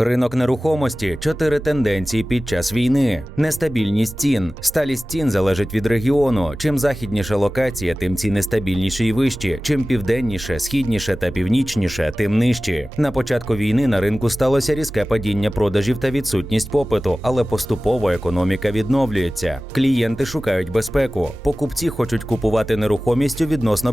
Ринок нерухомості чотири тенденції під час війни: нестабільність цін. Сталість цін залежить від регіону. Чим західніша локація, тим ціни стабільніші і вищі. Чим південніше, східніше та північніше, тим нижчі. На початку війни на ринку сталося різке падіння продажів та відсутність попиту, але поступово економіка відновлюється. Клієнти шукають безпеку. Покупці хочуть купувати нерухомість у відносно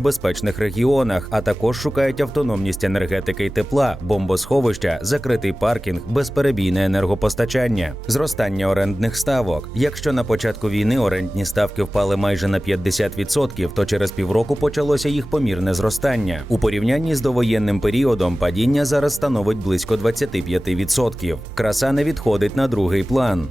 безпечних регіонах, а також шукають автономність енергетики й тепла, бомбосховища, закритий паркінг, безперебійне енергопостачання, зростання орендних ставок. Якщо на початку війни орендні ставки впали майже на 50%, то через півроку почалося їх помірне зростання. У порівнянні з довоєнним періодом падіння зараз становить близько 25%. Краса не відходить на другий план.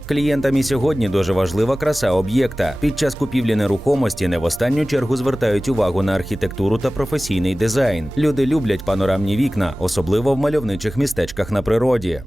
Клієнтам і сьогодні дуже важлива краса об'єкта. Під час купівлі нерухомості не в останню чергу звертають увагу на архітектуру та професійний дизайн. Люди люблять панорамні вікна, особливо в мальовничих містечках на природі.